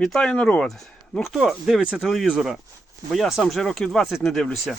Вітаю народ! Ну хто дивиться телевізора? Бо я сам вже років 20 не дивлюся.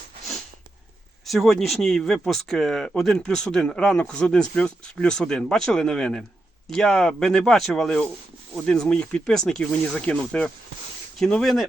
Сьогоднішній випуск 1 плюс 1, ранок з 1 плюс 1. Бачили новини? Я би не бачив, але один з моїх підписників мені закинув ті новини.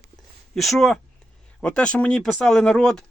І що? От те, що мені писали народ,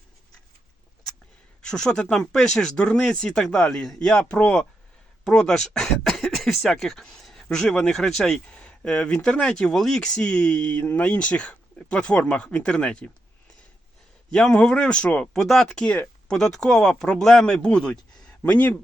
що що ти там пишеш, дурниці і так далі. Я про продаж всяких вживаних речей е, в інтернеті, в Оліксі і на інших платформах в інтернеті. Я вам говорив, що податки, податкова, проблеми будуть. Мені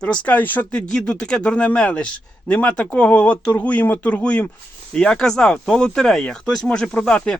розкажуть, що ти, діду, таке дурне мелиш. Нема такого, от торгуємо, торгуємо. Я казав, то лотерея. Хтось може продати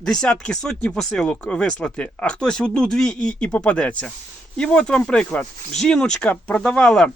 десятки, сотні посилок вислати, а хтось одну-дві і, і попадеться. І от вам приклад. Жіночка продавала,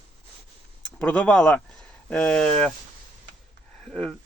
продавала е, е,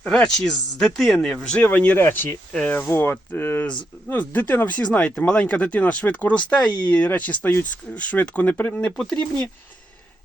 речі з дитини, вживані речі. Е, от, е, ну, дитина, всі знаєте, маленька дитина швидко росте, і речі стають швидко непотрібні.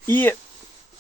І,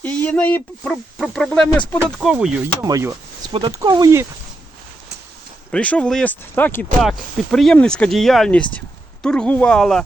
і неї про, про, проблеми з податковою. Йо-моє, з податкової Прийшов лист, так і так, підприємницька діяльність, торгувала.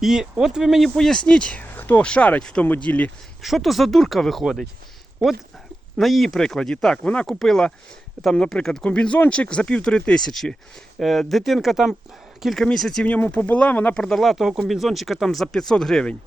І от ви мені поясніть, хто шарить в тому ділі, що то за дурка виходить. От на її прикладі, так, вона купила, там, наприклад, комбінзончик за півтори тисячі. Е, дитинка там кілька місяців в ньому побула, вона продала того комбінзончика там за 500 гривень.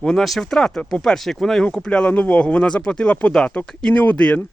Вона ще втратила. По-перше, як вона його купляла нового, вона заплатила податок і не один.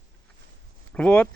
От.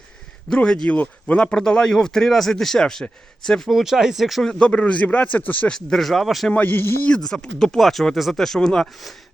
Друге діло, вона продала його в три рази дешевше. Це виходить, якщо добре розібратися, то ще держава ще має її доплачувати за те, що вона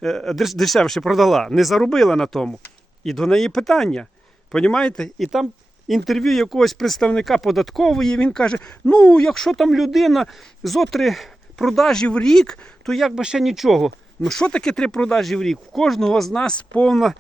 е, дешевше продала. Не заробила на тому. І до неї питання. Понімаєте? І там інтерв'ю якогось представника податкової, він каже: ну, якщо там людина зо три продажі в рік, то якби ще нічого. Ну що таке три продажі в рік? У кожного з нас повна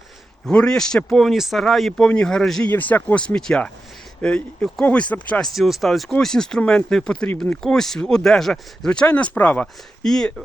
горище, повні сараї, повні гаражі є всякого сміття. Е, когось запчасті остались, когось інструмент не потрібний, в когось одежа. Звичайна справа. І е,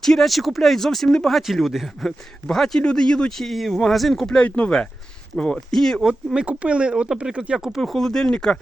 ті речі купляють зовсім не багаті люди. Багаті люди їдуть і в магазин купляють нове. От. І от ми купили, от, наприклад, я купив холодильника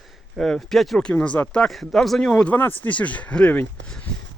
5 років назад, так, дав за нього 12 тисяч гривень.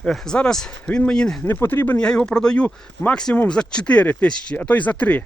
Е, Зараз він мені не потрібен, я його продаю максимум за 4 тисячі, а то й за 3.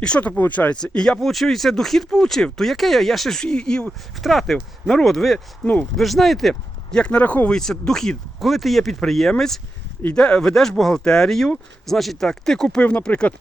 І що то виходить? І я виходить, дохід отримав, то яке я? Я ще ж і, і втратив. Народ, ви, ну, ви ж знаєте, як нараховується дохід, коли ти є підприємець, йде, ведеш бухгалтерію, значить так, ти купив, наприклад,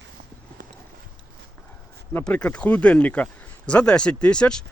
наприклад, холодильника за 10 тисяч.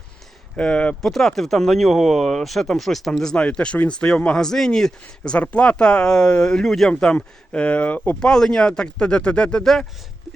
Е, потратив там на нього ще там щось там, не знаю, те, що він стояв в магазині, зарплата е, людям, там е, опалення, так т.д.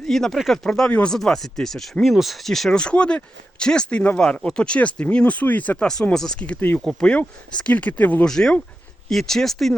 І, наприклад, продав його за 20 тисяч. Мінус ті ще розходи, чистий навар, ото чистий, мінусується та сума, за скільки ти її купив, скільки ти вложив, і чистий,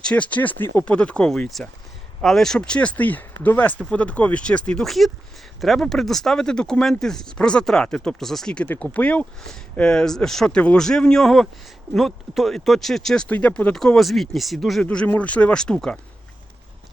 чистий оподатковується. Але щоб чистий довести податковий чистий дохід, треба предоставити документи про затрати, тобто за скільки ти купив, е, що ти вложив в нього. Ну, то, то чисто йде податкова звітність і дуже дуже морочлива штука.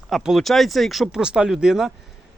А виходить, якщо проста людина,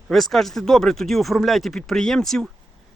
ви скажете, добре, тоді оформляйте підприємців.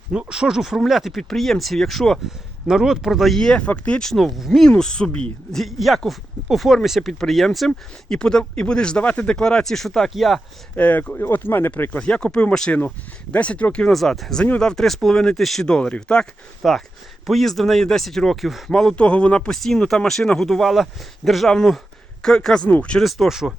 Ну, що ж оформляти підприємців, якщо народ продає фактично в мінус собі? Як оформишся підприємцем і, подав, і будеш здавати декларації, що так, я, е, от в мене приклад, я купив машину 10 років назад, за нього дав 3,5 тисячі доларів. Так? Так. Поїздив на неї 10 років. Мало того, вона постійно та машина годувала державну казну через те, що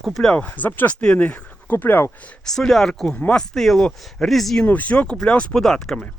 купляв запчастини, купляв солярку, мастило, резину, все купляв з податками.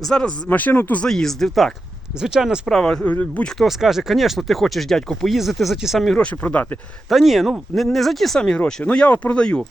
Зараз машину ту заїздив. Так. Звичайна справа, будь-хто скаже, звісно, ти хочеш, дядько, поїздити за ті самі гроші продати. Та ні, ну не, не за ті самі гроші. Ну я от продаю.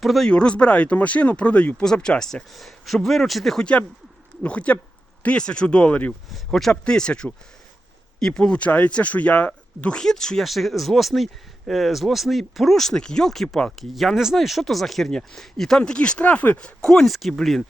Продаю, розбираю ту машину, продаю по запчастях. Щоб виручити хоча б, ну, хоча б тисячу доларів, хоча б тисячу. І виходить, що я дохід, що я ще злосний, злосний порушник, йолки-палки. Я не знаю, що то за херня. І там такі штрафи конські, блін.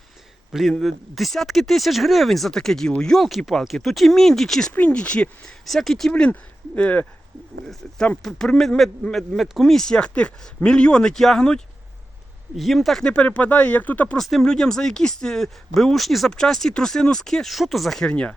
Блін, е, десятки тисяч гривень за таке діло. Йолки-палки. То ті міндічі, спіндічі, всякі ті, блін, е, там при мед, мед, мед, медкомісіях тих мільйони тягнуть. Їм так не перепадає, як тут простим людям за якісь е, беушні запчасті труси носки. Що то за херня?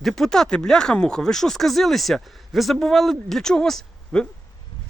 Депутати, бляха-муха, ви що сказилися? Ви забували, для чого вас ви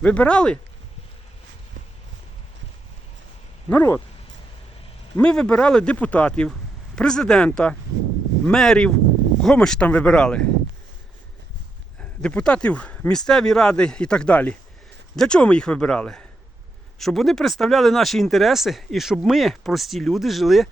вибирали? Народ. Ми вибирали депутатів, президента, мерів. Кого ж там вибирали? Депутатів місцеві ради і так далі. Для чого ми їх вибирали? Щоб вони представляли наші інтереси і щоб ми, прості люди, жили,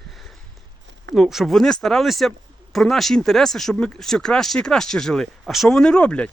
ну, щоб вони старалися про наші інтереси, щоб ми все краще і краще жили. А що вони роблять?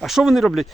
А що вони роблять?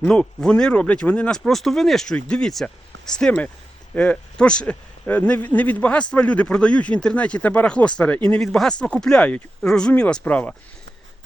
Ну, вони роблять, вони нас просто винищують. Дивіться, з тими. Е, тож е, не, від багатства люди продають в інтернеті те барахло старе і не від багатства купляють. Розуміла справа.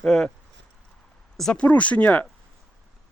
Е, за порушення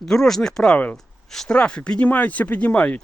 дорожніх правил штрафи піднімаються, піднімають.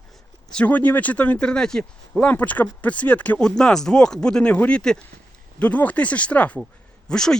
Сьогодні я читав в інтернеті, лампочка підсвітки одна з двох буде не горіти до двох тисяч штрафу. Ви що,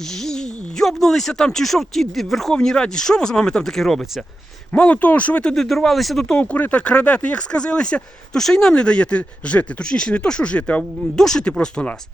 йобнулися там, чи що в тій Верховній Раді? Що з вами там таке робиться? Мало того, що ви туди дорвалися до того курита, крадете, як сказилися, то ще й нам не даєте жити. Точніше, не то, що жити, а душите просто нас.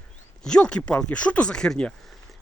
Йолки-палки, що то за херня?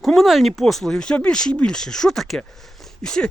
Комунальні послуги, все більше і більше. Що таке? І всі,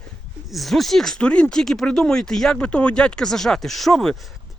з усіх сторін тільки придумуєте, як би того дядька зажати. Що ви?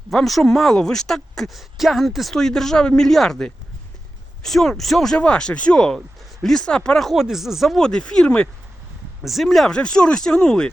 Вам що мало? Ви ж так тягнете з тої держави мільярди. Все, все вже ваше, все. Ліса, пароходи, заводи, фірми, земля, вже все розтягнули.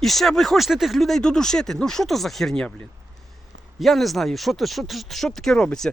І ще ви хочете тих людей додушити. Ну що то за херня, блін? Я не знаю, що, що, що таке робиться.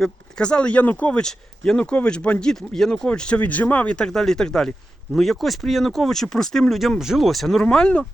Е, Казали Янукович, Янукович бандит, Янукович все віджимав і так далі. і так далі. Ну якось при Януковичу простим людям жилося нормально.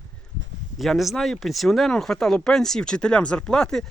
Я не знаю, пенсіонерам хватало пенсії, вчителям зарплати.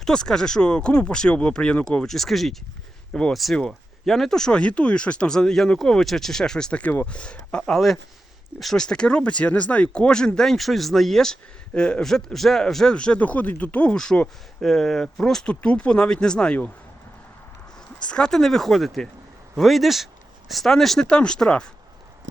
Хто скаже, що кому пошиво було при Януковичу? Скажіть. От, цього. Я не то, що агітую щось там за Януковича чи ще щось таке. Але щось таке робиться, я не знаю. Кожен день щось знаєш, е, вже, вже, вже, вже доходить до того, що е, просто тупо навіть не знаю. З хати не виходити. Вийдеш, станеш не там штраф.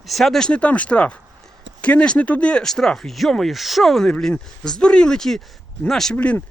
Сядеш не там штраф. Кинеш не туди штраф. Йомаю, що вони, блін, здуріли ті наші, блін,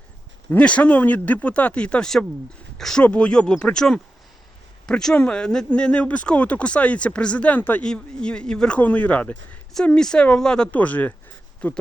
нешановні депутати і та вся шобло йобло. Причому, причому е, не, не, не обов'язково то кусається президента і, і, і Верховної Ради. Це місцева влада теж тут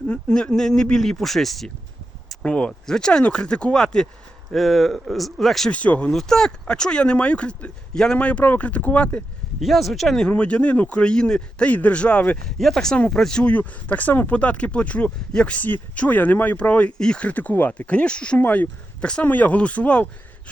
не, не, не білі і пушисті. От. Звичайно, критикувати е, легше всього. Ну так, а що я не маю я не маю права критикувати? Я звичайний громадянин України та і держави. Я так само працюю, так само податки плачу, як всі. Чого я не маю права їх критикувати? Звісно, що маю. Так само я голосував,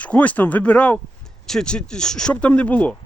когось там вибирав, чи, чи, чи що б там не було.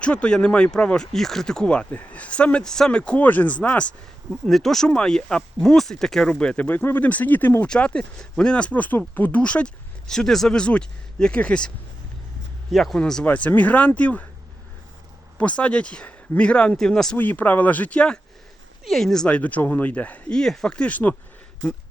Чого то я не маю права їх критикувати? Саме, саме кожен з нас не то, що має, а мусить таке робити. Бо як ми будемо сидіти мовчати, вони нас просто подушать, сюди завезуть якихось, як воно називається, мігрантів, посадять мігрантів на свої правила життя. Я й не знаю, до чого воно йде. І фактично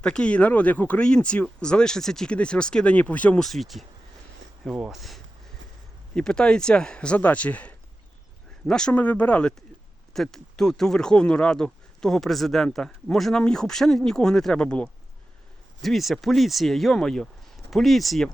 такий народ, як українці, залишиться тільки десь розкидані по всьому світі. От. І питається задачі, на що ми вибирали ту, ту Верховну Раду, того президента? Може нам їх взагалі нікого не треба було? Дивіться, поліція, йомайо, поліція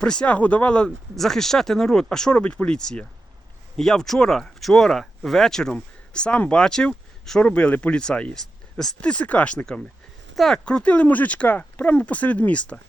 присягу давала захищати народ. А що робить поліція? Я вчора, вчора вечором сам бачив, що робили поліцаї з- ТСКшниками. Так, крутили мужичка прямо посеред міста.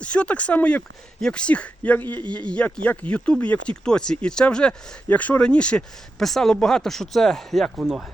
Все так само, як, як всіх, як, як, як в Ютубі, як в Тіктоці. І це вже, якщо раніше писало багато, що це як воно,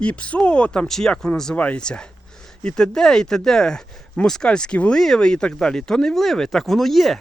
і ПСО там, чи як воно називається, і т.д., і т.д., москальські вливи і так далі, то не вливи, так воно є.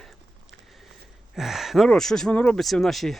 Народ, щось воно робиться в нашій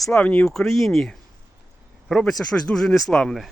славній Україні. Робиться щось дуже неславне.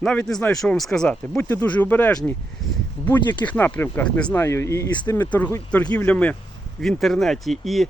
Навіть не знаю, що вам сказати. Будьте дуже обережні в будь-яких напрямках, не знаю, і, і з тими торгівлями в інтернеті. І,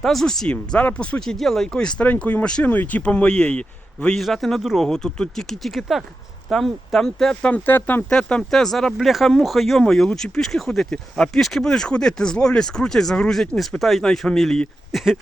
та з усім. Зараз, по суті діла, якоюсь старенькою машиною, типу моєї, виїжджати на дорогу. Тут, тут тільки, тільки так. Там, там те, там те, там те, там те. Зараз бляха муха, йомою, лучше пішки ходити. А пішки будеш ходити, зловлять, скрутять, загрузять, не спитають навіть фамілії.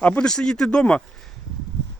А будеш сидіти вдома,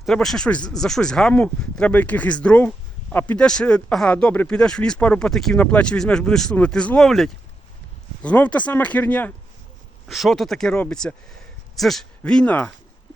треба ще щось за щось гаму, треба якихось дров, А підеш, е, ага, добре, підеш в ліс, пару патиків на плечі візьмеш, будеш сунути, зловлять. Знов та сама херня. Що то таке робиться? Це ж війна.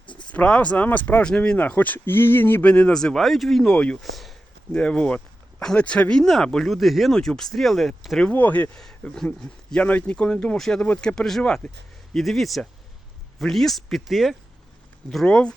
Справ, сама справжня війна. Хоч її ніби не називають війною. Е, от. Але це війна, бо люди гинуть, обстріли, тривоги. Я навіть ніколи не думав, що я буду таке переживати. І дивіться, в ліс піти, дров,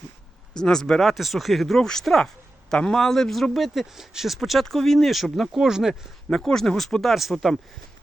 назбирати сухих дров штраф. Там мали б зробити ще з початку війни, щоб на кожне, на кожне господарство там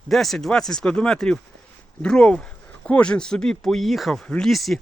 10-20 складометрів дров кожен собі поїхав в лісі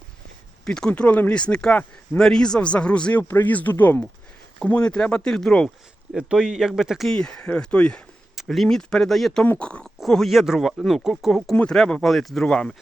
під контролем лісника, нарізав, загрузив, привіз додому. Кому не треба тих дров, е, той якби такий е, той ліміт передає тому, кого є дрова, ну, кому треба палити дровами.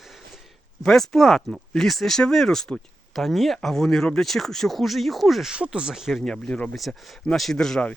Безплатно. Ліси ще виростуть. Та ні, а вони роблять ще все хуже і хуже. Що то за херня, блін, робиться в нашій державі?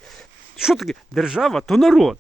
Що таке? Держава то народ.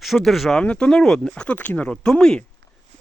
Що державне, то народне. А хто такий народ? То ми.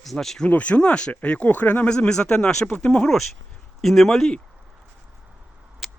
Значить, воно все наше. А якого хрена ми, ми за те наше платимо гроші? І немалі.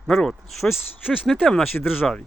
Народ, щось, щось не те в нашій державі.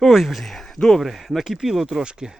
Ой, блін, добре, накипіло трошки.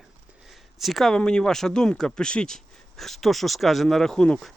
Цікава мені ваша думка. Пишіть, хто що скаже на рахунок.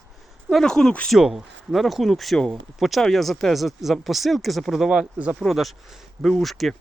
На рахунок всього. На рахунок всього. Почав я за те за, за посилки, за, продава, за продаж беушки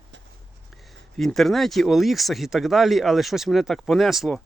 в інтернеті, Оліксах і так далі, але щось мене так понесло.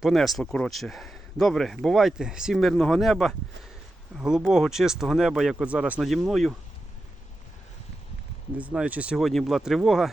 Понесло, коротше. Добре, бувайте, всім мирного неба, голубого, чистого неба, як от зараз наді мною. Не знаю, чи сьогодні була тривога.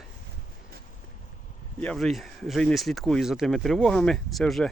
Я вже, вже й не слідкую за тими тривогами. Це вже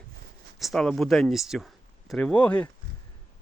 стало буденністю. Тривоги,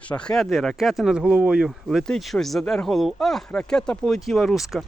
шахеди, ракети над головою. Летить щось, задер голову. А, ракета полетіла руска.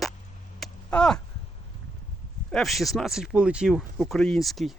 А! F-16 полетів український.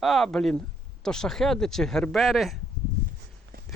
А, блін, то шахеди чи гербери.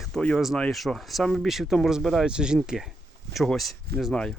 Хто його знає що. Саме більше в тому розбираються жінки. Чогось, не знаю.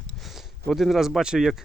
Один раз бачив, як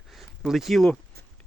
летіло,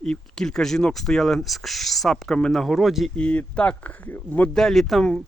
і кілька жінок стояли з сапками на городі, і так моделі там.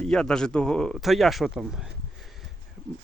Я навіть того. Та я що там?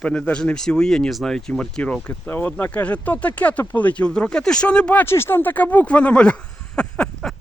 Певне, навіть не всі воєнні знають ті маркіровки. Та одна каже, то таке то полетіло, друга, ти що не бачиш, там така буква намальована.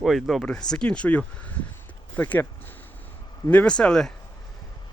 Ой, добре, закінчую таке невеселе,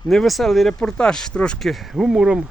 невеселий репортаж трошки гумором.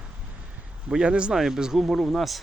Бо я не знаю, без гумору в нас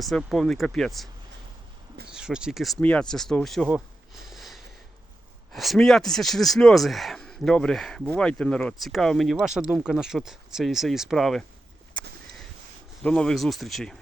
це повний капець. Що тільки сміятися з того всього. Сміятися через сльози. Добре, бувайте, народ. Цікава мені ваша думка цієї, цієї справи. До нових зустрічей.